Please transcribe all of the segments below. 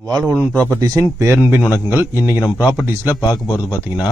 வாழ்வுடன் ப்ராப்பர்ட்டிஸின் பேரன்பின் வணக்கங்கள். இன்னைக்கு நம்ம ப்ராப்பர்ட்டிஸில் பார்க்க போகிறது பார்த்தீங்கன்னா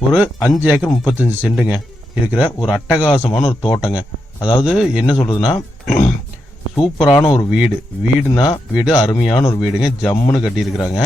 ஒரு அஞ்சு ஏக்கர் முப்பத்தஞ்சு சென்ட்டுங்க இருக்கிற ஒரு அட்டகாசமான ஒரு தோட்டங்க. அதாவது என்ன சொல்கிறதுன்னா சூப்பரான ஒரு வீடு. வீடுனா வீடு அருமையான ஒரு வீடுங்க. ஜம்முன்னு கட்டியிருக்கிறாங்க.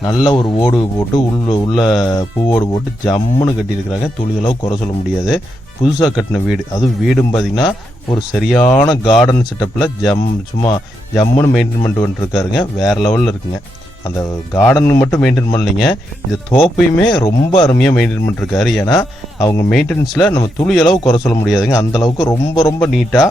நல்ல ஒரு ஓடு போட்டு உள்ள உள்ள பூவோடு போட்டு ஜம்முன்னு கட்டியிருக்கிறாங்க. துளிகளவு குறை சொல்ல முடியாது. புதுசாக கட்டின வீடு. அதுவும் வீடும் பார்த்தீங்கன்னா ஒரு சரியான கார்டன் செட்டப்பில் ஜம் சும்மா ஜம்முன்னு மெயின்டைன் பண்ணிட்டு வந்துட்டுருக்காருங்க வேறு லெவலில் இருக்குங்க. அந்த கார்டன் மட்டும் மெயின்டைன் பண்ணலைங்க. இந்த தோப்பையுமே ரொம்ப அருமையாக மெயின்டைன் பண்ணிருக்காரு. ஏன்னா அவங்க மெயின்டெனன்ஸில் நம்ம துளி அளவு குறை சொல்ல முடியாதுங்க. அந்த அளவுக்கு ரொம்ப ரொம்ப நீட்டாக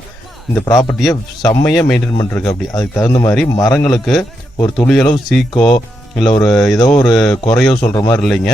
இந்த ப்ராப்பர்ட்டியை செம்மையாக மெயின்டைன் பண்ணிருக்கு அப்படி. அதுக்கு தகுந்த மாதிரி மரங்களுக்கு ஒரு துளியளவு சீக்கோ இல்லை ஒரு ஏதோ ஒரு குறையோ சொல்கிற மாதிரி இல்லைங்க.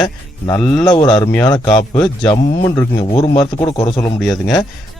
நல்ல ஒரு அருமையான காப்பு. ஜம்முன்னு இருக்குங்க. ஒரு மரத்துக்கு கூட குறை சொல்ல முடியாதுங்க.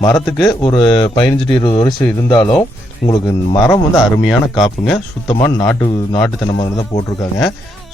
மரத்துக்கு ஒரு பதினஞ்சு இருபது வருஷம் இருந்தாலும் உங்களுக்கு மரம் வந்து அருமையான காப்புங்க. சுத்தமாக நாட்டு நாட்டுத்தனமாக தான் போட்டிருக்காங்க.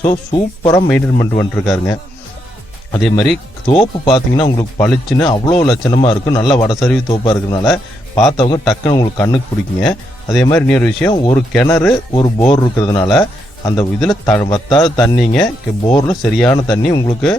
ஸோ சூப்பராக மெயின்டைன் பண்ணிட்டு வந்துட்டுருக்காருங்க அதே மாதிரி தோப்பு பார்த்தீங்கன்னா உங்களுக்கு பளிச்சுன்னு அவ்வளோ லட்சணமாக இருக்கும். நல்ல வடசரிவு தோப்பாக இருக்கிறனால பார்த்தவங்க டக்குன்னு உங்களுக்கு கண்ணுக்கு பிடிக்குங்க. அதே மாதிரி இன்னொரு விஷயம் ஒரு கிணறு ஒரு போர் இருக்கிறதுனால அந்த இதில் த வத்தாத தண்ணிங்க போரில் சரியான தண்ணி. உங்களுக்கு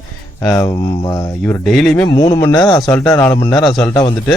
இவர் டெய்லியுமே மூணு மணி நேரம் அசால்ட்டாக நாலு மணி நேரம் அசால்ட்டாக வந்துட்டு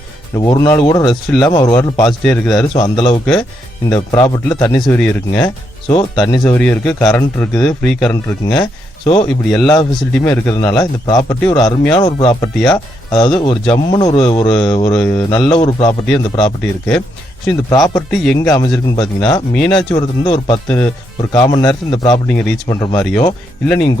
ஒரு நாள் கூட ரெஸ்ட் இல்லாமல் அவர் வாட்டில் பாசிட்டே இருக்கிறாரு. ஸோ அந்தளவுக்கு இந்த ப்ராப்பர்ட்டியில் தண்ணி சௌகரியம் இருக்குங்க. ஸோ தண்ணி சௌகரியம் இருக்குது கரண்ட் இருக்குது ஃப்ரீ கரண்ட் இருக்குங்க. ஸோ இப்படி எல்லா ஃபெசிலிட்டியுமே இருக்கிறதுனால இந்த ப்ராப்பர்ட்டி ஒரு அருமையான ஒரு ப்ராப்பர்ட்டியாக அதாவது ஒரு ஜம்முன்னு ஒரு ஒரு ஒரு நல்ல ஒரு ப்ராப்பர்ட்டியாக இந்த ப்ராப்பர்ட்டி இருக்குது ஸோ இந்த ப்ராப்பர்ட்டி எங்கே அமைஞ்சிருக்குன்னு பார்த்தீங்கன்னா மீனாட்சிபுரத்துலேருந்து ஒரு பத்து ஒரு காமன் நேரத்தில் இந்த ப்ராப்பர்ட்டி நீங்கள் ரீச் பண்ணுற மாதிரியும் இல்லை நீங்கள்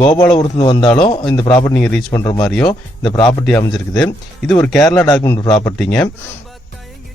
கோபாலபுரத்துலேருந்து வந்தாலும் இந்த ப்ராப்பர்ட்டி நீங்கள் ரீச் பண்ணுற மாதிரியும் இந்த ப்ராப்பர்ட்டி அமைஞ்சிருக்குது. இது ஒரு கேரளா டாக்குமெண்ட் ப்ராப்பர்ட்டிங்க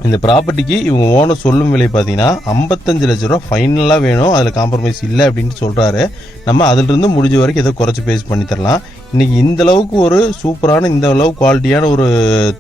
இந்த ப்ராப்பர்ட்டிக்கு இவங்க ஓனர் சொல்லும் விலை பார்த்தீங்கன்னா ஐம்பத்தஞ்சு லட்ச ரூபா ஃபைனலாக வேணும். அதில் காம்ப்ரமைஸ் இல்லை அப்படின்னு சொல்கிறாரு நம்ம அதிலிருந்து முடிஞ்ச வரைக்கும் ஏதோ குறைச்சி பேஸ் பண்ணி தரலாம். இன்றைக்கி இந்த அளவுக்கு ஒரு சூப்பரான இந்த அளவு குவாலிட்டியான ஒரு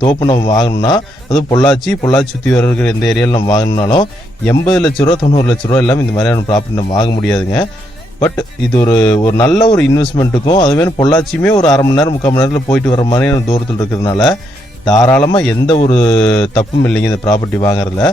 தோப்பு நம்ம வாங்கணும்னா அதுவும் பொள்ளாச்சி பொள்ளாச்சி சுற்றி வர இருக்கிற எந்த ஏரியாவில் நம்ம வாங்கினாலும் எண்பது லட்ச ரூபா தொண்ணூறு லட்ச ரூபா இல்லாமல் இந்த மாதிரியான ப்ராப்பர்ட்டி நம்ம வாங்க முடியாதுங்க. பட் இது ஒரு ஒரு நல்ல ஒரு இன்வெஸ்ட்மெண்ட்டுக்கும் அதுவே பொள்ளாச்சியுமே ஒரு அரை மணி நேரம் முக்கால் மணி நேரத்தில் போயிட்டு வர மாதிரியான தூரத்தில் இருக்கிறதுனால தாராளமாக எந்த ஒரு தப்பும் இல்லைங்க இந்த ப்ராப்பர்ட்டி வாங்குறதுல.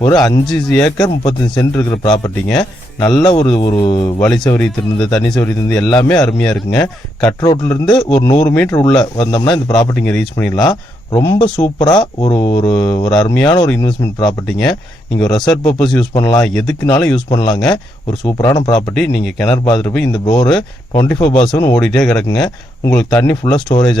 ஒரு அஞ்சு ஏக்கர் முப்பத்தஞ்சு சென்ட் இருக்கிற ப்ராப்பர்ட்டிங்க நல்ல ஒரு ஒரு வழி சௌரியத்திலிருந்து தண்ணி சௌரியத்திலிருந்து எல்லாமே அருமையாக இருக்குங்க. கட் ரோட்லேருந்து ஒரு நூறு மீட்டர் உள்ளே வந்தோம்னா இந்த ப்ராப்பர்ட்டிங்க ரீச் பண்ணிடலாம். ரொம்ப சூப்பராக ஒரு ஒரு ஒரு அருமையான ஒரு இன்வெஸ்ட்மெண்ட் ப்ராப்பர்ட்டிங்க நீங்கள் ரெசர்ட் பர்பஸ் யூஸ் பண்ணலாம். எதுக்குனாலும் யூஸ் பண்ணலாங்க. ஒரு சூப்பரான ப்ராப்பர்ட்டி நீங்கள் கிணறு பார்த்துட்டு போய் இந்த bore twenty four bar seven ஓடிட்டே கிடக்குங்க. உங்களுக்கு தண்ணி ஃபுல்லாக ஸ்டோரேஜ்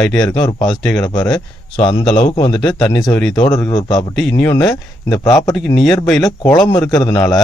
ஆகிட்டே இருக்கும். ஒரு பாசிட்டிவ் கிடப்பாரு. ஸோ அந்த அளவுக்கு வந்துட்டு தண்ணி சௌகரியத்தோடு இருக்கிற ஒரு ப்ராப்பர்ட்டி இன்னொன்று இந்த ப்ராப்பர்ட்டிக்கு நியர்பையில் குளம் இருக்கிறதுனால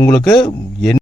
உங்களுக்கு